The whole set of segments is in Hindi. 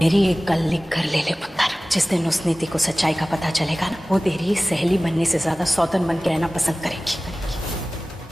मेरी एक गल लिख कर ले ले पुत्र। जिस दिन उस नीति को सच्चाई का पता चलेगा ना, वो तेरी सहेली बनने से ज़्यादा सौतन बन के रहना पसंद करेगी।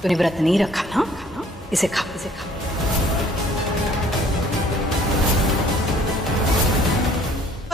तूने व्रत नहीं रखा ना? इसे खा इसे खा।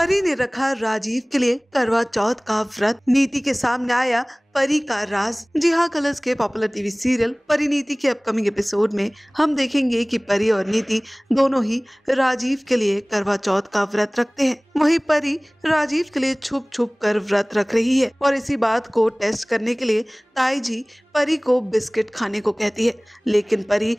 परी ने रखा राजीव के लिए करवा चौथ का व्रत। नीति के सामने आया परी का राज। जी हाँ कलर्स के पॉपुलर टीवी सीरियल परिनीति के अपकमिंग एपिसोड में हम देखेंगे कि परी और नीति दोनों ही राजीव के लिए करवा चौथ का व्रत रखते हैं। वहीं परी राजीव के लिए छुप छुप कर व्रत रख रही है और इसी बात को टेस्ट करने के लिए ताई जी परी को बिस्किट खाने को कहती है, लेकिन परी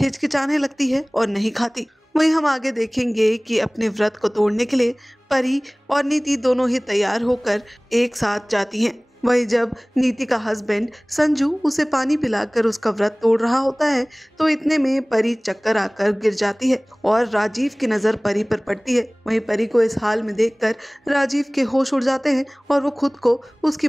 हिचकिचाने लगती है और नहीं खाती। वहीं हम आगे देखेंगे कि अपने व्रत को तोड़ने के लिए परी और नीति दोनों ही तैयार होकर एक साथ जाती हैं। वहीं जब नीति का हस्बैंड संजू उसे पानी पिलाकर उसका व्रत तोड़ रहा होता है तो इतने में परी चक्कर आकर गिर जाती है और राजीव की नज़र परी पर पड़ती है। वहीं परी को इस हाल में देखकर राजीव के होश उड़ जाते हैं और वो खुद को उसकी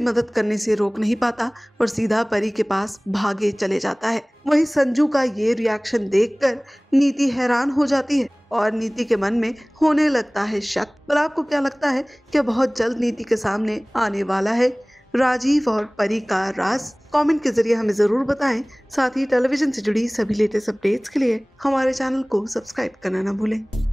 मदद करने से रोक नहीं पाता और सीधा परी के पास भागे चले जाता है। वहीं संजू का ये रिएक्शन देखकर नीति हैरान हो जाती है और नीति के मन में होने लगता है शक। पर आपको क्या लगता है कि बहुत जल्द नीति के सामने आने वाला है? राजीव और परी का राज कमेंट के ज़रिए हमें ज़रूर बताएँ। साथ ही टेलीविज़न से जुड़ी सभी लेटेस्ट अपडेट्स के लिए हमारे चैनल को सब्सक्राइब करना ना भूलें।